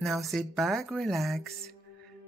Now sit back, relax,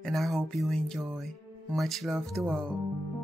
and I hope you enjoy. Much love to all.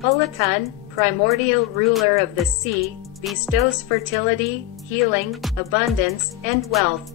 Olokun, primordial ruler of the sea, bestows fertility, healing, abundance, and wealth.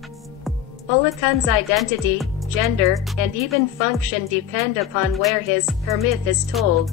Olokun's identity, gender, and even function depend upon where his, her myth is told.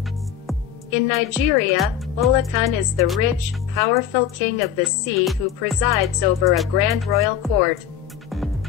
In Nigeria, Olokun is the rich, powerful king of the sea who presides over a grand royal court.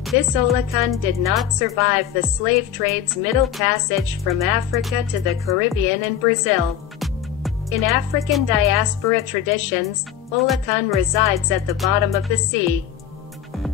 This Olokun did not survive the slave trade's middle passage from Africa to the Caribbean and Brazil. In African diaspora traditions, Olokun resides at the bottom of the sea.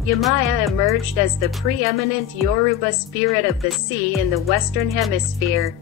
Yemaya emerged as the preeminent Yoruba spirit of the sea in the Western Hemisphere.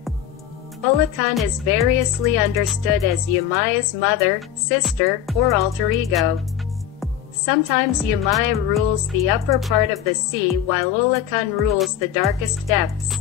Olokun is variously understood as Yemaya's mother, sister, or alter ego. Sometimes Yemaya rules the upper part of the sea while Olokun rules the darkest depths.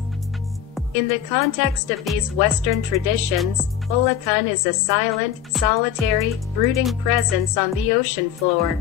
In the context of these Western traditions, Olokun is a silent, solitary, brooding presence on the ocean floor.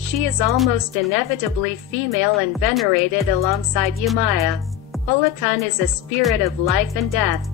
She is almost inevitably female and venerated alongside Yemaya. Olokun is a spirit of life and death.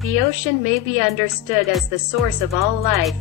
The ocean may be understood as the source of all life.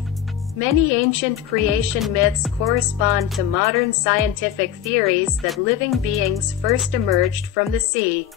Many ancient creation myths correspond to modern scientific theories that living beings first emerged from the sea.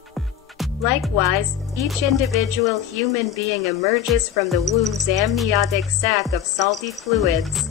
Likewise, each individual human being emerges from the womb's amniotic sac of salty fluids.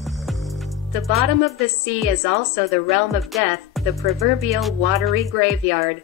The bottom of the sea is also the realm of death, the proverbial watery graveyard.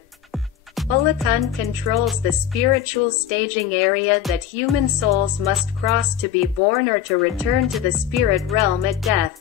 Olokun controls the spiritual staging area that human souls must cross to be born or to return to the spirit realm at death.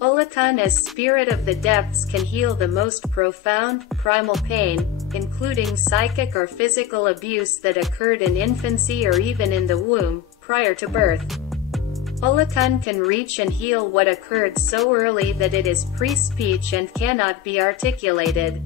Olokun as spirit of the depths can heal the most profound, primal pain, including psychic or physical abuse that occurred in infancy or even in the womb, prior to birth. Olokun can reach and heal what occurred so early that it is pre-speech and cannot be articulated.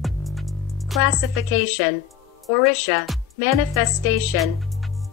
Classification. Orisha. Manifestation.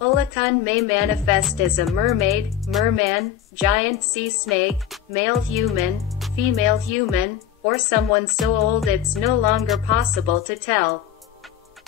Olokun may manifest as a mermaid, merman, giant sea snake, male human, female human, or someone so old it's no longer possible to tell.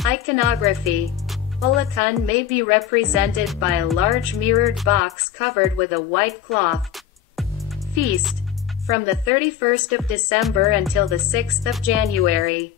Iconography. Olokun may be represented by a large mirrored box covered with a white cloth. Feast. From the 31st of December until the 6th of January.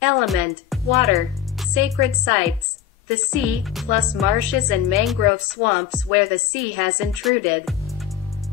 Element. Water. Sacred sites the sea, plus marshes and mangrove swamps where the sea has intruded.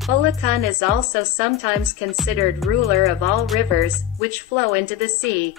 Olokun is also sometimes considered ruler of all rivers, which flow into the sea.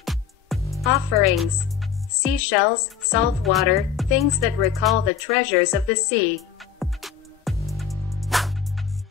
Offerings. Seashells, salt water, things that recall the treasures of the sea.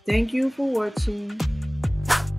Thank you for watching.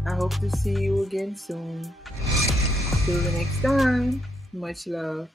I hope to see you again soon. Till the next time, much love.